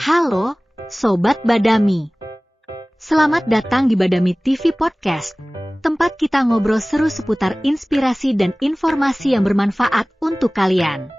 Halo, Sobat Badami. Selamat datang di Badami TV Podcast, tempat kita ngobrol seru seputar inspirasi dan informasi yang bermanfaat untuk kalian.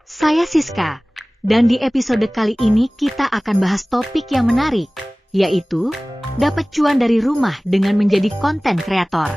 Saya Siska, dan di episode kali ini kita akan bahas topik yang menarik, yaitu dapat cuan dari rumah dengan menjadi konten kreator.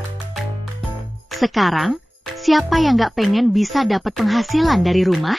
Sekarang, siapa yang gak pengen bisa dapat penghasilan dari rumah?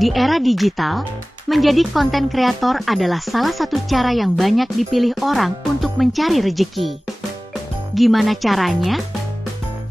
Di era digital, menjadi konten kreator adalah salah satu cara yang banyak dipilih orang untuk mencari rejeki. Gimana caranya?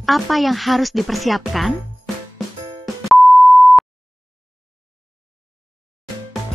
Apa yang harus dipersiapkan?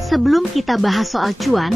Sebelum kita bahas soal cuan,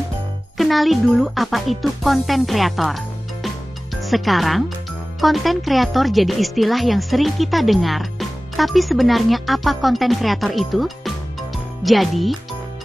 kenali dulu apa itu konten kreator. Sekarang, konten kreator jadi istilah yang sering kita dengar, tapi sebenarnya apa konten kreator itu? Jadi,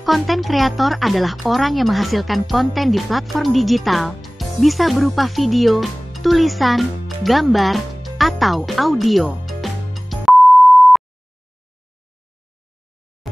konten kreator adalah orang yang menghasilkan konten di platform digital, bisa berupa video, tulisan, gambar, atau audio.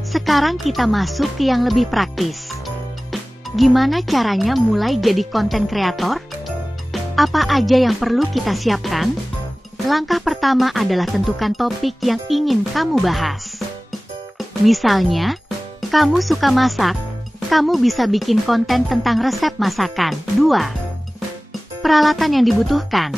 Sekarang kita masuk ke yang lebih praktis. Gimana caranya mulai jadi konten kreator? Apa aja yang perlu kita siapkan? Langkah pertama adalah tentukan topik yang ingin kamu bahas. Misalnya, kamu suka masak? Kamu bisa bikin konten tentang resep masakan. 2. Peralatan yang dibutuhkan.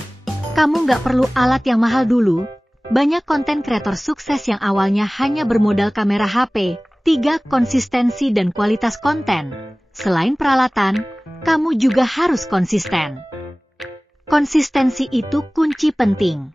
Kamu nggak perlu alat yang mahal dulu. Banyak konten kreator sukses yang awalnya hanya bermodal kamera HP. 3. Konsistensi dan kualitas konten. Selain peralatan, kamu juga harus konsisten. Konsistensi itu kunci penting.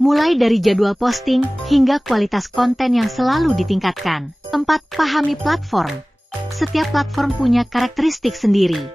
Mulai dari jadwal posting hingga kualitas konten yang selalu ditingkatkan. 4. Pahami platform. Setiap platform punya karakteristik sendiri.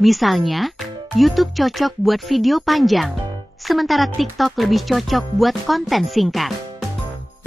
Misalnya, YouTube cocok buat video panjang, sementara TikTok lebih cocok buat konten singkat.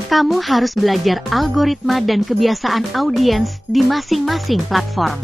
Kamu harus belajar algoritma dan kebiasaan audiens di masing-masing platform.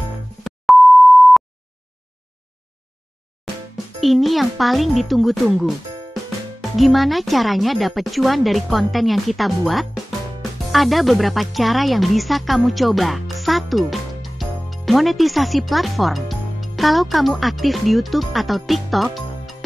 Ini yang paling ditunggu-tunggu. Gimana caranya dapat cuan dari konten yang kita buat? Ada beberapa cara yang bisa kamu coba. 1. Monetisasi platform. Kalau kamu aktif di YouTube atau TikTok,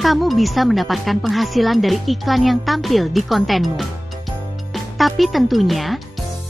kamu bisa mendapatkan penghasilan dari iklan yang tampil di kontenmu. Tapi tentunya,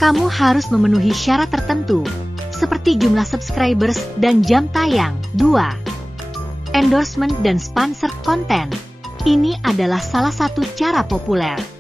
kamu harus memenuhi syarat tertentu, seperti jumlah subscribers dan jam tayang. 2. Endorsement dan sponsor konten. Ini adalah salah satu cara populer.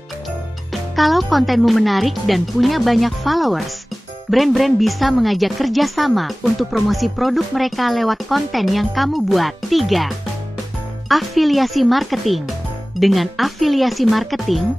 Kalau kontenmu menarik dan punya banyak followers, brand-brand bisa mengajak kerjasama untuk promosi produk mereka lewat konten yang kamu buat. 3. Afiliasi marketing. Dengan afiliasi marketing,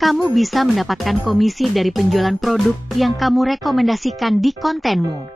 kamu bisa mendapatkan komisi dari penjualan produk yang kamu rekomendasikan di kontenmu.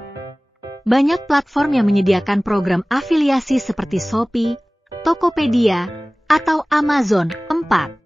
Banyak platform yang menyediakan program afiliasi seperti Shopee, Tokopedia, atau Amazon. 4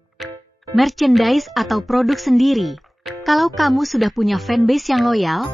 merchandise atau produk sendiri. Kalau kamu sudah punya fanbase yang loyal,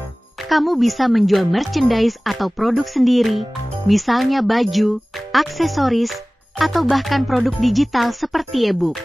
kamu bisa menjual merchandise atau produk sendiri, misalnya baju, aksesoris, atau bahkan produk digital seperti e-book.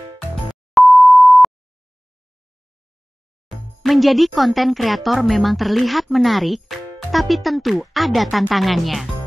Menjadi konten kreator memang terlihat menarik, tapi tentu ada tantangannya.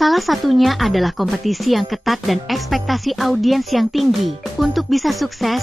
Salah satunya adalah kompetisi yang ketat dan ekspektasi audiens yang tinggi. Untuk bisa sukses,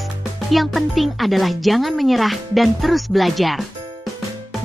yang penting adalah jangan menyerah dan terus belajar.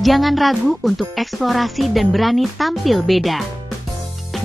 Jangan ragu untuk eksplorasi dan berani tampil beda.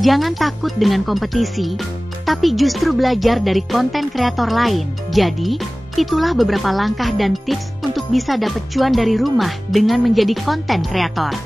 Jangan takut dengan kompetisi, tapi justru belajar dari konten kreator lain. Jadi, itulah beberapa langkah dan tips untuk bisa dapat cuan dari rumah dengan menjadi konten kreator.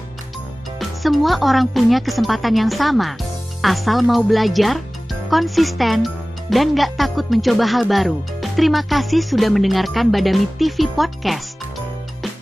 Semua orang punya kesempatan yang sama, Asal mau belajar, konsisten, dan gak takut mencoba hal baru. Terima kasih sudah mendengarkan Badami TV Podcast.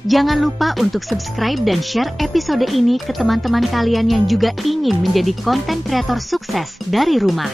Jangan lupa untuk subscribe dan share episode ini ke teman-teman kalian yang juga ingin menjadi konten kreator sukses dari rumah.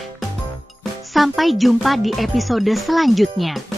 Sampai jumpa di episode selanjutnya.